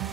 Thank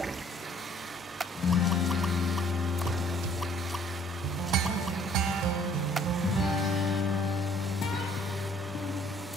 yeah. you.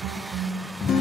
Música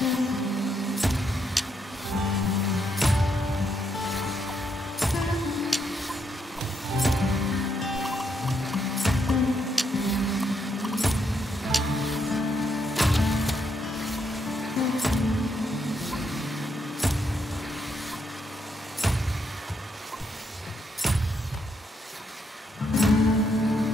Mm-hmm.